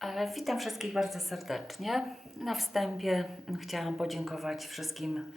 E, Witam wszystkich bardzo serdecznie. Na wstępie chciałam podziękować wszystkim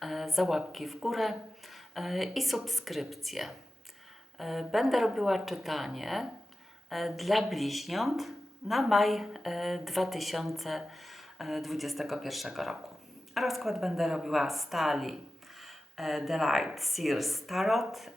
e, za łapki w górę e, i subskrypcje. Będę robiła czytanie dla bliźniąt na maj e, 2021 roku. Rozkład będę robiła stali The Light Sears Tarot.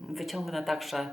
Wyciągnę także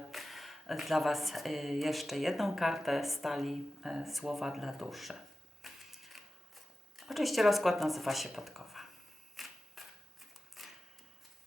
dla Was e, jeszcze jedną kartę stali e, Słowa dla duszy. Oczywiście rozkład nazywa się Podkowa.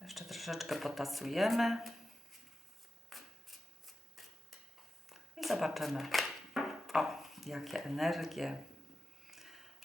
Jeszcze troszeczkę potasujemy. I zobaczymy, o, jakie energie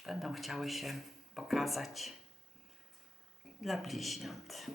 będą chciały się pokazać dla bliźniąt.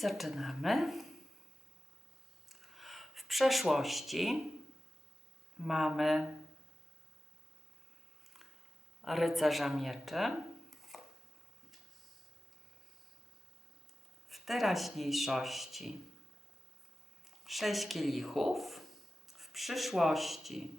Zaczynamy. W przeszłości mamy rycerza mieczy. W teraźniejszości sześć kielichów. W przyszłości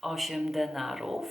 osiem denarów.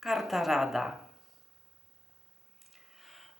Karta rada.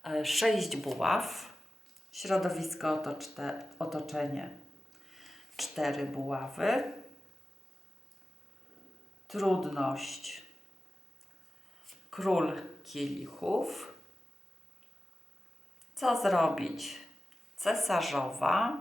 E, Sześć buław. Środowisko otoczte, otoczenie. Cztery buławy. Trudność. Król kielichów. Co zrobić? Cesarzowa.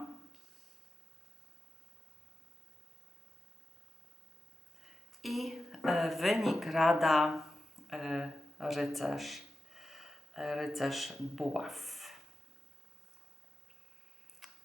I e, wynik rada e, rycerz, rycerz buław.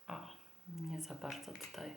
O, nie za bardzo tutaj.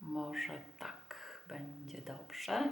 Może tak będzie dobrze.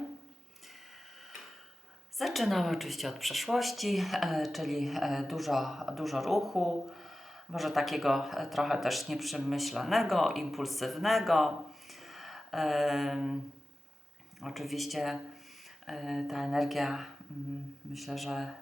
Zaczynamy oczywiście od przeszłości, e, czyli e, dużo, dużo ruchu, może takiego e, trochę też nieprzemyślanego, impulsywnego. Oczywiście ta energia, mm, myślę, że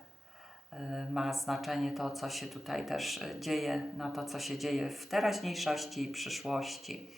ma znaczenie to, co się tutaj też e, dzieje, na to, co się dzieje w teraźniejszości i przyszłości.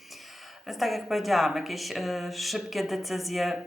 Więc tak jak powiedziałam, jakieś e, szybkie decyzje,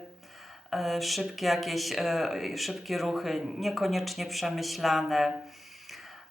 e, szybkie jakieś e, szybkie ruchy, niekoniecznie przemyślane.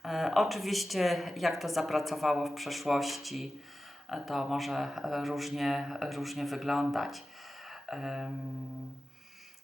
E, Oczywiście, jak to zapracowało w przeszłości, e, to może e, różnie, różnie wyglądać.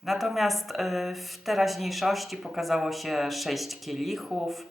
Natomiast e, w teraźniejszości pokazało się sześć kielichów,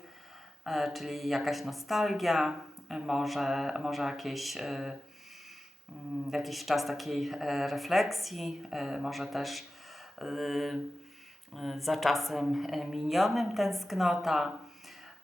e, czyli jakaś nostalgia, e, może, może jakieś, mm, jakiś czas takiej refleksji, może też za czasem minionym tęsknota,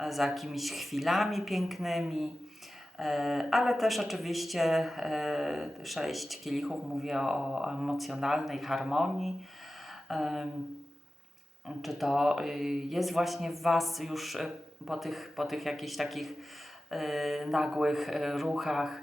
za jakimiś chwilami pięknymi. Ale też oczywiście sześć kielichów mówi o, o emocjonalnej harmonii. Czy to y, jest właśnie w Was już y, po tych, po tych jakichś takich y, nagłych ruchach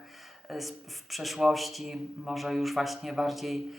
w przeszłości, może już właśnie bardziej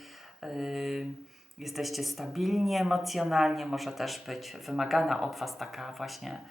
jesteście stabilni emocjonalnie, może też być wymagana od Was taka właśnie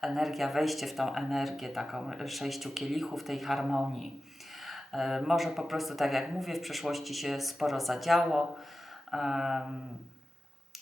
energia, wejście w tą energię taką sześciu kielichów, tej harmonii. E, Może po prostu, tak jak mówię, w przeszłości się sporo zadziało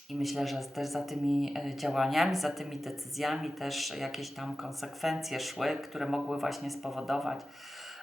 i myślę, że też za tymi e, działaniami, za tymi decyzjami też jakieś tam konsekwencje szły, które mogły właśnie spowodować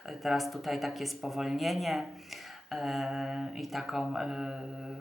e, teraz tutaj takie spowolnienie e, i taką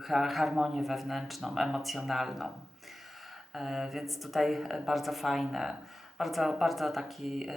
ha- harmonię wewnętrzną, emocjonalną. Więc tutaj bardzo fajne, bardzo, bardzo taki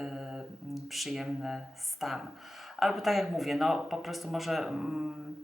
przyjemny stan. Albo tak jak mówię, no po prostu może mm,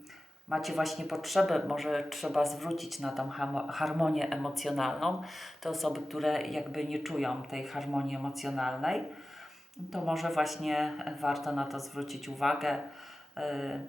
macie właśnie potrzebę, może trzeba zwrócić na tą harmonię emocjonalną. Te osoby, które jakby nie czują tej harmonii emocjonalnej, to może właśnie warto na to zwrócić uwagę, e,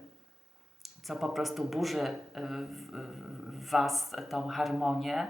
co po prostu burzy e, w, Was tą harmonię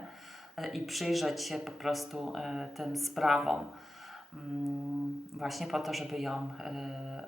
e, i przyjrzeć się po prostu tym sprawom, mm, właśnie po to, żeby ją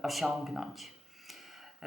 osiągnąć.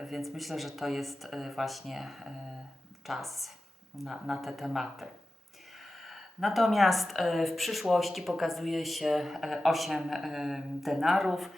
Więc myślę, że to jest e, właśnie e, czas na, na te tematy. Natomiast e, w przyszłości pokazuje się 8 denarów,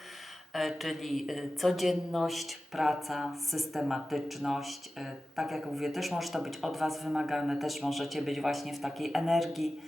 czyli codzienność, praca, systematyczność. Tak jak mówię, też może to być od Was wymagane, też możecie być właśnie w takiej energii.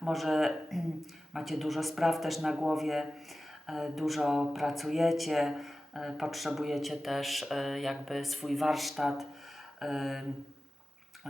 Może macie dużo spraw też na głowie, dużo pracujecie, potrzebujecie też e, jakby swój warsztat e,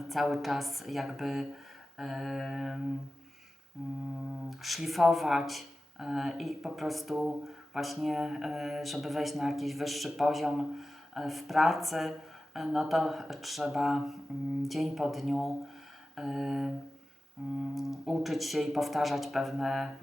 cały czas jakby mm, szlifować e, i po prostu właśnie, e, żeby wejść na jakiś wyższy poziom e, w pracy, e, no to trzeba mm, dzień po dniu e, mm, uczyć się i powtarzać pewne,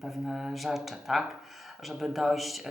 pewne rzeczy, tak? Żeby dojść e,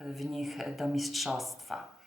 w nich do mistrzostwa.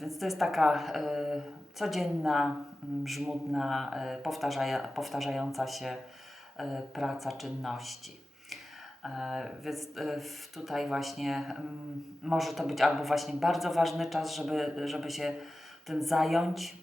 Więc to jest taka e, codzienna, m, żmudna, e, powtarzająca się e, praca czynności. Więc tutaj właśnie mm, może to być albo właśnie bardzo ważny czas, żeby, żeby się tym zająć,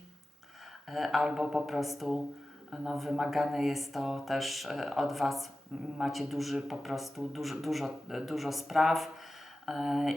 albo po prostu no, wymagane jest to też od Was. Macie duży po prostu dużo, dużo, dużo spraw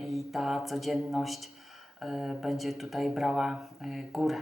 i ta codzienność e, będzie tutaj brała e, górę.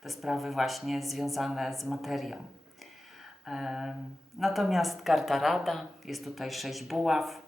Te sprawy właśnie związane z materią. Natomiast karta rada, jest tutaj sześć buław.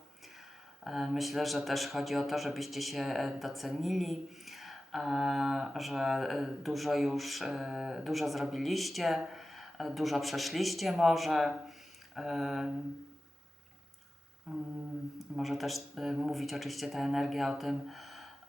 E, Myślę, że też chodzi o to, żebyście się e, docenili, e, że e, dużo już, e, dużo zrobiliście, e, dużo przeszliście może. Mm, Może też e, mówić oczywiście ta energia o tym,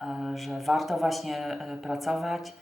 e, że warto właśnie e, pracować,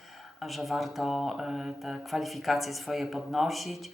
że warto te kwalifikacje swoje podnosić,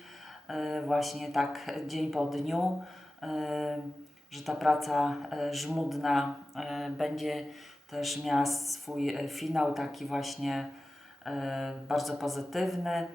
właśnie tak dzień po dniu, że ta praca żmudna będzie też miała swój finał taki właśnie bardzo pozytywny,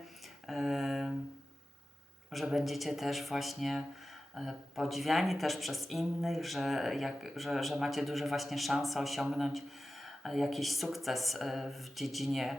że będziecie też właśnie podziwiani też przez innych, że, jak, że, że macie duże właśnie szanse osiągnąć e, jakiś sukces e, w dziedzinie,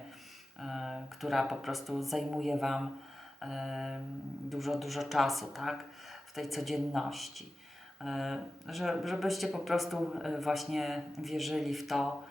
e, która po prostu zajmuje Wam e, dużo, dużo czasu, tak? W tej codzienności. E, Że, żebyście po prostu e, właśnie wierzyli w to,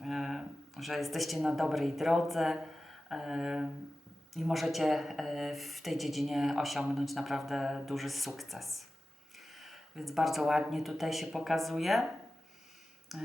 e, że jesteście na dobrej drodze e, i możecie e, w tej dziedzinie osiągnąć naprawdę duży sukces. Więc bardzo ładnie tutaj się pokazuje.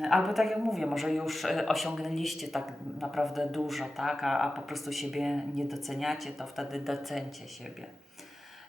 E, Albo tak jak mówię, może już e, osiągnęliście tak naprawdę dużo, tak, a, a po prostu siebie nie doceniacie, to wtedy docencie siebie.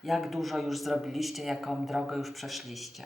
Jak dużo już zrobiliście, jaką drogę już przeszliście.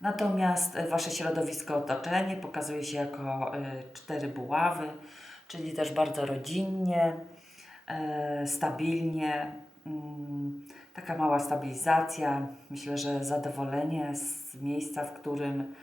Natomiast Wasze środowisko, otoczenie pokazuje się jako cztery buławy, czyli też bardzo rodzinnie, e, stabilnie, mm, taka mała stabilizacja, myślę, że zadowolenie z miejsca, w którym,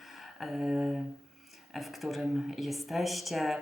e, w którym jesteście,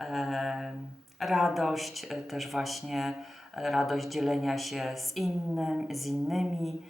e, radość, też właśnie radość dzielenia się z, innym, z innymi,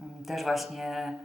Mm, też właśnie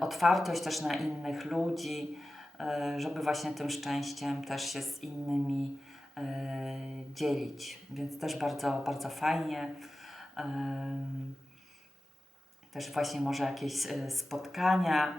otwartość też na innych ludzi, żeby właśnie tym szczęściem też się z innymi e, dzielić. Więc też bardzo, bardzo fajnie. Em, Też właśnie może jakieś e, spotkania,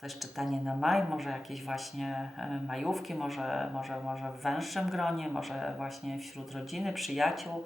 też czytanie na maj, może jakieś właśnie e, majówki, może, może, może w węższym gronie, może właśnie wśród rodziny, przyjaciół.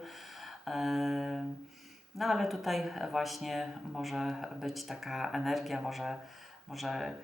No ale tutaj właśnie może być taka energia, może, może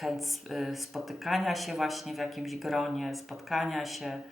chęć yy, spotykania się właśnie w jakimś gronie, spotkania się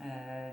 yy,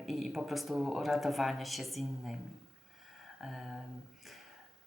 i, po prostu radowania się z innymi. Ym,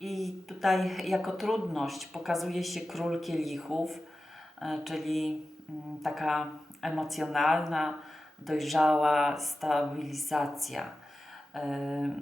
I tutaj jako trudność pokazuje się król kielichów, czyli mm, taka emocjonalna, dojrzała stabilizacja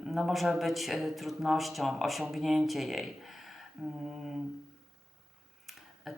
no może być y, trudnością osiągnięcie jej.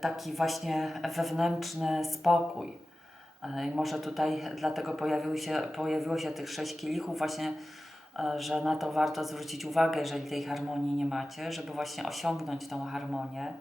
Taki właśnie wewnętrzny spokój. Y, I może tutaj dlatego się, pojawiło się tych sześć kielichów właśnie, y, że na to warto zwrócić uwagę, jeżeli tej harmonii nie macie, żeby właśnie osiągnąć tą harmonię.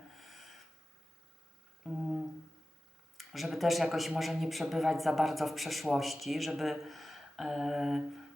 Ym, Żeby też jakoś może nie przebywać za bardzo w przeszłości, żeby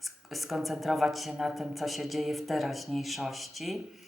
sk- skoncentrować się na tym, co się dzieje w teraźniejszości e,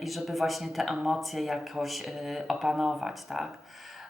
i żeby właśnie te emocje jakoś e, opanować, tak?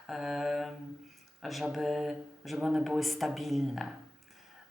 Em, Żeby, żeby one były stabilne.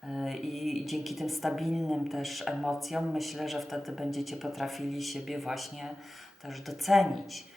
E, I dzięki tym stabilnym też emocjom myślę, że wtedy będziecie potrafili siebie właśnie też docenić.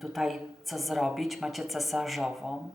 Tutaj co zrobić? Macie cesarzową,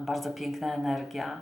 bardzo piękna energia.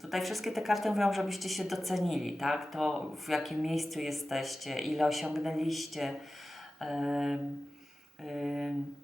Tutaj wszystkie te karty mówią, żebyście się docenili, tak? To w jakim miejscu jesteście, ile osiągnęliście, em, em,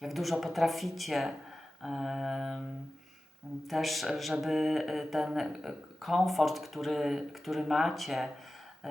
jak dużo potraficie. em, Też, żeby e, ten komfort, który, który macie, e,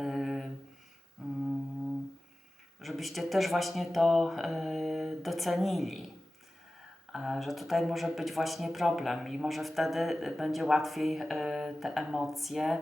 mm, żebyście też właśnie to e, docenili. A Że tutaj może być właśnie problem i może wtedy będzie łatwiej e, te emocje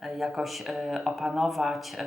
e, jakoś e, opanować e,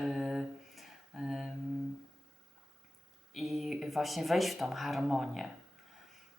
i właśnie wejść w tą harmonię.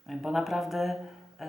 Bo naprawdę e,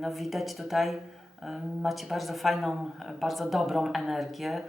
no widać tutaj e, macie bardzo fajną, e, bardzo dobrą energię.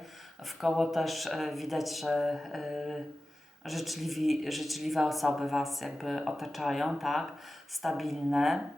W koło też e, widać, że e, życzliwi, życzliwe osoby Was jakby otaczają, tak? Stabilne.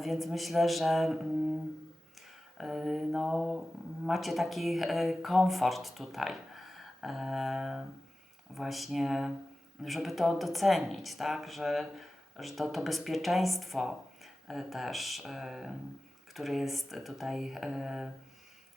Więc myślę, że mm, e, no, macie taki e, komfort tutaj. E, Właśnie, żeby to docenić, tak? Że, że to, to bezpieczeństwo też, które jest tutaj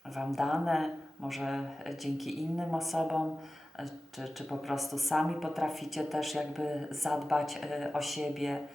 Wam dane, może dzięki innym osobom, czy, czy po prostu sami potraficie też jakby zadbać e, o siebie.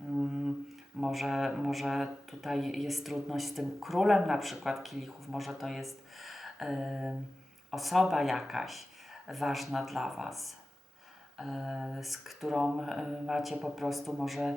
Mm, Może, może tutaj jest trudność z tym królem na przykład kielichów, może to jest e, osoba jakaś ważna dla Was, e, z którą macie po prostu może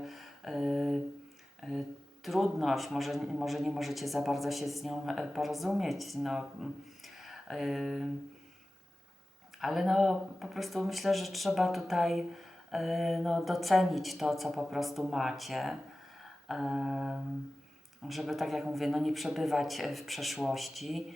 trudność, może, może nie możecie za bardzo się z nią porozumieć, no, ale no po prostu myślę, że trzeba tutaj e, no, docenić to, co po prostu macie, em, żeby tak jak mówię, no nie przebywać e, w przeszłości.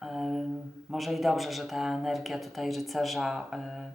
Em, Może i dobrze, że ta energia tutaj rycerza e,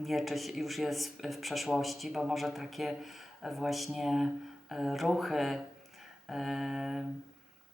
mieczy już jest w, przeszłości, bo może takie e, właśnie e, ruchy e,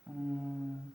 mm,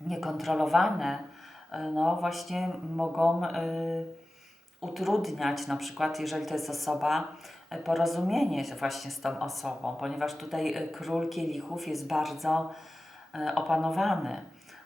niekontrolowane, e, no właśnie mogą e, utrudniać, na przykład jeżeli to jest osoba, e, porozumienie właśnie z tą osobą, ponieważ tutaj e, król kielichów jest bardzo opanowany.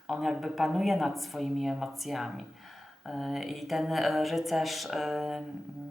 On jakby panuje nad swoimi emocjami. I ten rycerz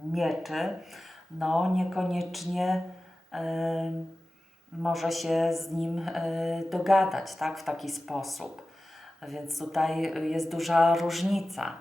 mieczy, no niekoniecznie może się z nim dogadać, tak, w taki sposób. Więc tutaj jest duża różnica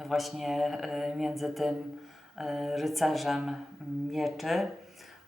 właśnie e, między tym e, rycerzem mieczy,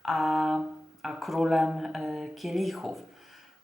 a, a królem e, kielichów.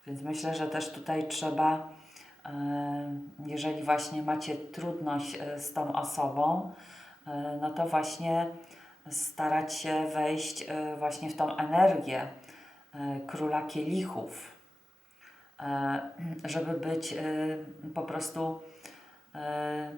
Więc myślę, że też tutaj trzeba, jeżeli właśnie macie trudność z tą osobą, no to właśnie starać się wejść właśnie w tą energię króla kielichów, żeby być e, po prostu e,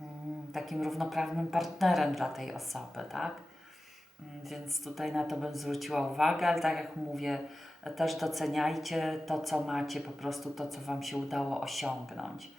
mm, takim równoprawnym partnerem dla tej osoby, tak? Mm, Więc tutaj na to bym zwróciła uwagę, ale tak jak mówię, też doceniajcie to, co macie, po prostu to, co Wam się udało osiągnąć.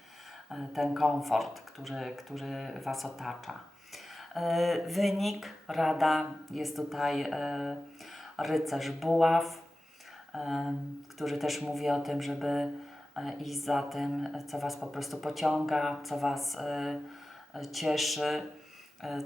E, Ten komfort, który, który Was otacza. E, Wynik, rada, jest tutaj e, rycerz buław, e, który też mówi o tym, żeby e, iść za tym, co Was po prostu pociąga, co Was e, e, cieszy,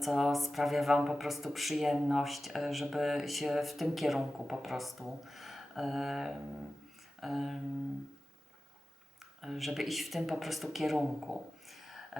co sprawia Wam po prostu przyjemność, żeby się w tym kierunku po prostu, żeby iść w tym po prostu kierunku.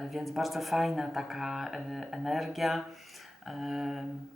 Więc bardzo fajna taka energia,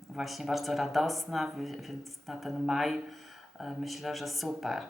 właśnie bardzo radosna, wi- więc na ten maj myślę, że super.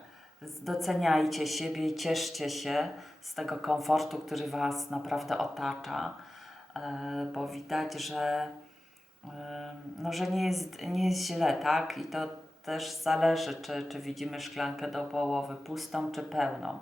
Doceniajcie siebie i cieszcie się z tego komfortu, który Was naprawdę otacza, e, bo widać, że, e, no, że nie, jest, nie jest źle, tak? I to też zależy, czy, czy widzimy szklankę do połowy pustą, czy pełną.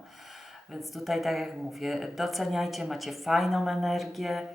Więc tutaj, tak jak mówię, doceniajcie, macie fajną energię.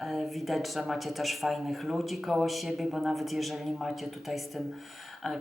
E, Widać, że macie też fajnych ludzi koło siebie, bo nawet jeżeli macie tutaj z tym e,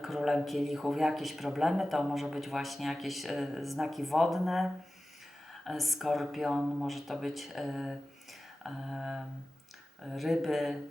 królem kielichów jakieś problemy, to może być właśnie jakieś e, znaki wodne. E, Skorpion, może to być e, e, ryby,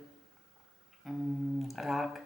mm, rak.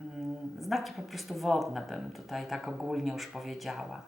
Mm, Znaki po prostu wodne bym tutaj tak ogólnie już powiedziała.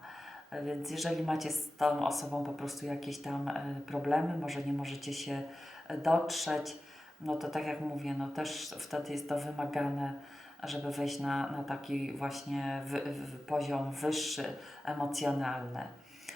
E, Więc jeżeli macie z tą osobą po prostu jakieś tam e, problemy, może nie możecie się e, dotrzeć, no to tak jak mówię, no też wtedy jest to wymagane, żeby wejść na, na taki właśnie wy, wy, poziom wyższy, emocjonalny.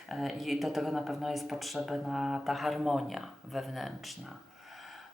E, I do tego na pewno jest potrzebna ta harmonia wewnętrzna.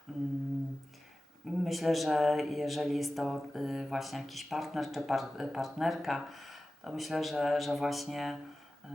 Mm, Myślę, że jeżeli jest to y, właśnie jakiś partner czy par, partnerka, to myślę, że, że właśnie y,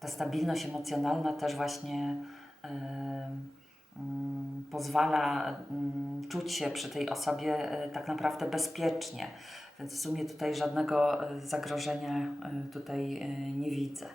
ta stabilność emocjonalna też właśnie y, pozwala mm, czuć się przy tej osobie y, tak naprawdę bezpiecznie. Więc w sumie tutaj żadnego y, zagrożenia y, tutaj nie widzę.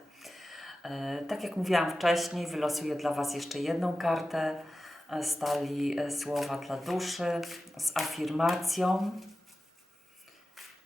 Tak jak mówiłam wcześniej, wylosuję dla Was jeszcze jedną kartę e, stali e, słowa dla duszy z afirmacją.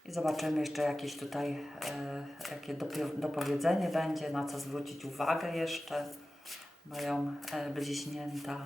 I zobaczymy jeszcze jakieś tutaj, e, jakie dopowiedzenie będzie, na co zwrócić uwagę jeszcze. Mają e, bliźnięta.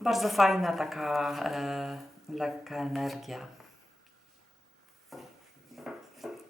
Bardzo fajna taka e, lekka energia.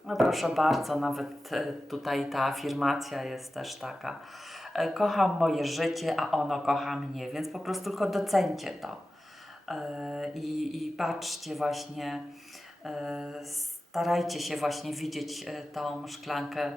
No proszę bardzo, nawet e, tutaj ta afirmacja jest też taka. E, Kocham moje życie, a ono kocha mnie, więc po prostu tylko docencie to. E, I, i patrzcie właśnie, starajcie się właśnie widzieć tą szklankę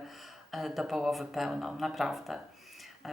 do połowy pełną, naprawdę.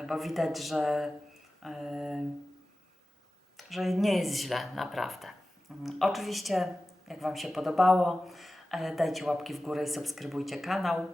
Bo widać, że, że nie jest źle, naprawdę. Mm, Oczywiście, jak Wam się podobało, e, dajcie łapki w górę i subskrybujcie kanał.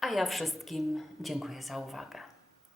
A ja wszystkim dziękuję za uwagę.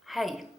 Hej!